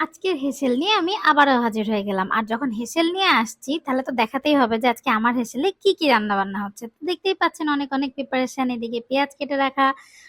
আজকের হেসেল নিয়ে আমি আবারও হাজির হয়ে গেলাম। আর যখন হেসেল নিয়ে আসছি, তাহলে তো দেখাতেই হবে যে আজকে আমার হেসেলে কি কি রান্না বান্না হচ্ছে দেখতেই পাচ্ছেন অনেক অনেক প্রিপারেশন এদিকে পেঁয়াজ কেটে রাখা,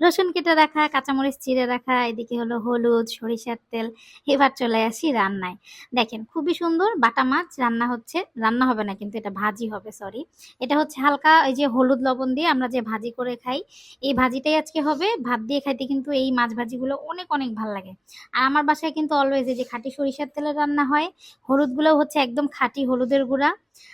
রসুন কেটে রাখা, কাঁচামরিচ চিড়ে রাখা, এদিকে হলো হলুদ, সরিষার তেল, এবার চলে আসি রান্নায়। দেখেন, খুবই সুন্দর বাটা মাছ রান্না হচ্ছে। রান্না হবে না কিন্তু এটা ভাজি হবে সরি এটা হচ্ছে হালকা এই যে হলুদ লবণ দিয়ে আমরা যে ভাজি করে খাই, এই ভাজিটাই আজকে হবে। ভাত দিয়ে খাইতে কিন্তু এই মাছ ভাজিগুলো অনেক অনেক ভালো লাগে। আর আমার বাসায় কিন্তু অলওয়েজ এই যে খাঁটি সরিষার তেলে রান্না হয় হলুদগুলো হচ্ছে একদম খাঁটি হলুদের গুঁড়া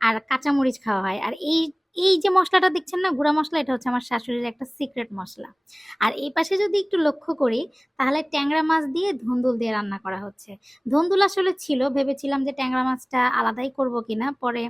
আর কাঁচামরিচ খাওয়া হয়। আর এই এই যে মশলাটা দেখছেন না, গুঁড়া মশলা, এটা হচ্ছে আমার শাশুড়ির একটা সিক্রেট মশলা। আর এই পাশে যদি একটু লক্ষ্য করি, তাহলে ট্যাংরা মাছ দিয়ে ধুন্দুল দিয়ে রান্না করা হচ্ছে। ধুন্দুল আসলে ছিল, ভেবেছিলাম যে ট্যাংরা মাছটা আলাদাই করব কিনা। পরে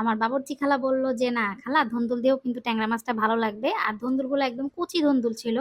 আমার বাবরচি খালা বলল যে, না খালা, ধুন্দুল দিয়েও কিন্তু ট্যাংরা মাছটা ভালো লাগবে। আর ধুন্দুলগুলো একদম কুচি ধুন্দুল ছিল।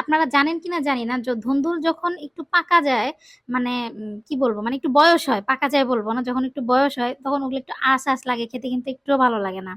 আপনারা জানেন কিনা জানি না ধুন্দুল যখন একটু পাকা যায় মানে কি বলব মানে একটু বয়স হয়, পাকা যায় বলব না, যখন একটু বয়স হয়, তখন ওগুলো একটু আঁশ আঁশ লাগে, খেতে কিন্তু একটুও ভালো লাগে না।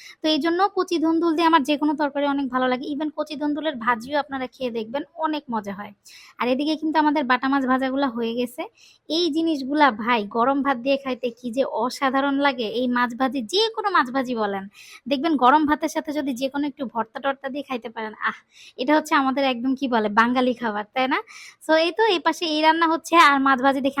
তো এই জন্য কচি ধুন্দুল দিয়ে আমার যে কোনো তরকারি অনেক ভালো লাগে। ইভেন কচি ধুন্দুলের ভাজিও আপনারা খেয়ে দেখবেন, অনেক মজা হয়। আর এদিকে কিন্তু আমাদের বাটা মাছ ভাজাগুলো হয়ে গেছে। এই জিনিসগুলা ভাই গরম ভাত দিয়ে খাইতে কি যে অসাধারণ লাগে। এই মাছ ভাজি যে কোনো মাছ ভাজি বলেন। দেখবেন গরম ভাতের সাথে যদি যে কোনো একটু ভর্তা টর্তা দিয়ে খাইতে পারেন, আহ, এটা হচ্ছে আমাদের একদম কি বলে, বাঙালি খাবার, তাই না? সো এই তো এই পাশে এই রান্না হচ্ছে। আর মাছ ভাজি দেখে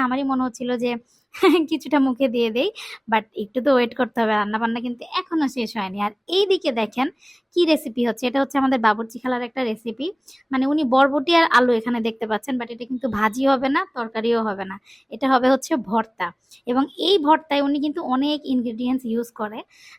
আমারই মনে হচ্ছিল যে কিছুটা মুখে দিয়ে দেই বাট একটু তো ওয়েট করতে হবে রান্না বান্না কিন্তু এখনও শেষ হয়নি। আর এই দিকে দেখেন কি রেসিপি হচ্ছে, এটা হচ্ছে আমাদের বাবুর্চি খালার একটা রেসিপি মানে উনি বরবটি আর আলু এখানে দেখতে পাচ্ছেন বাট এটা কিন্তু ভাজি হবে না, তরকারিও হবে না, এটা হবে হচ্ছে ভর্তা। এবং এই ভর্তায় উনি কিন্তু অনেক ইনগ্রিডিয়েন্টস ইউজ করে।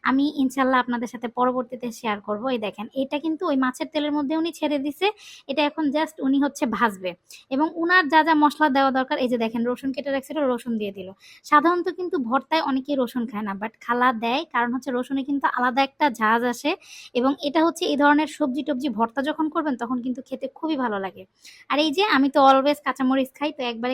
আমি ইনশাল্লাহ আপনাদের সাথে পরবর্তীতে শেয়ার করব, এই দেখেন, এটা কিন্তু ওই মাছের তেলের মধ্যে উনি ছেড়ে দিছে, এটা এখন জাস্ট উনি হচ্ছে ভাজবে। এবং উনার যা যা মশলা দেওয়া দরকার, এই যে দেখেন, রসুন কেটে রাখছিল রসুন দিয়ে দিল। সাধারণত কিন্তু ভর্তায় অনেকেই রসুন খায় না বাট খালা দেয়। কারণ হচ্ছে রসুনে কিন্তু আলাদা একটা ঝাঁজ আসে এবং এটা হচ্ছে এই ধরনের সবজি টবজি ভর্তা যখন করবেন তখন কিন্তু খেতে খুবই ভালো লাগে। আর এই যে আমি তো অলওয়েজ কাঁচামরিচ খাই, তো একবারে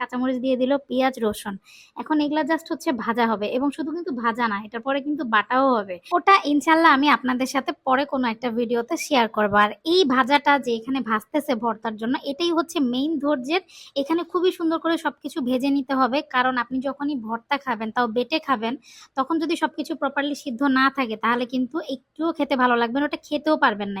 কাঁচামরিচ দিয়ে দিল পেঁয়াজ, রসুন। এখন এগুলা জাস্ট হচ্ছে ভাজা হবে এবং শুধু কিন্তু ভাজা না, এটার পরে কিন্তু বাটাও হবে। ওটা ইনশাল্লাহ আমি আপনাদের সাথে পরে কোনো একটা ভিডিওতে শেয়ার করব। আর এই ভাজাটা যে এখানে ভাজতেছে ভর্তার জন্য, এটাই হচ্ছে মেইন ধৈর্যের, এখানে খুবই সুন্দর করে সবকিছু ভেজে নিতে হবে। কারণ আপনি যখনই ভর্তা খাবেন, তাও বেটে খাবেন, তখন যদি সবকিছু প্রপারলি সিদ্ধ না থাকে, তাহলে কিন্তু একটুও খেতে ভালো লাগবে না, ওটা খেতেও পারবেন না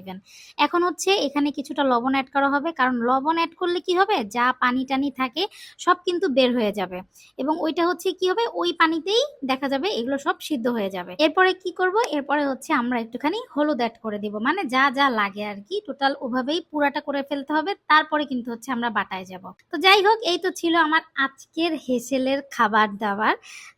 ইভেন এখন হচ্ছে এখানে কিছুটা লবণ অ্যাড করা হবে, কারণ লবণ অ্যাড করলে কি হবে? যা পানি টানি থাকে, সব কিন্তু বের হয়ে যাবে। এবং ওইটা হচ্ছে কি হবে? ওই পানিতেই দেখা যাবে এগুলো সব সিদ্ধ হয়ে যাবে। এরপরে কি করব? এরপরে হচ্ছে আমরা একটুখানি হলুদ অ্যাড করে দিব। মানে যা যা লাগে আর কি টোটাল ওভাবেই পুরাটা করে ফেলতে হবে, তারপরে কিন্তু হচ্ছে আমরা বাটায় যাব। তো যাই হোক, এই তো ছিল আমার আজকের হেসেলের খাবার দাবার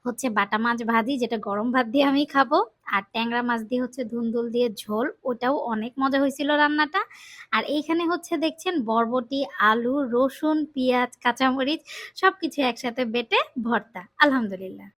হচ্ছে বাটা মাছ ভাজি, যেটা গরম ভাত দিয়ে আমি খাব, আর ট্যাংরা মাছ দিয়ে হচ্ছে ধুন্দুল দিয়ে ঝোল, ওটাও অনেক মজা হয়েছিল রান্নাটা। আর এইখানে হচ্ছে দেখছেন বরবটি, আলু, রসুন, পেঁয়াজ, কাঁচামরিচ সব কিছু একসাথে বেটে ভর্তা, আলহামদুলিল্লাহ।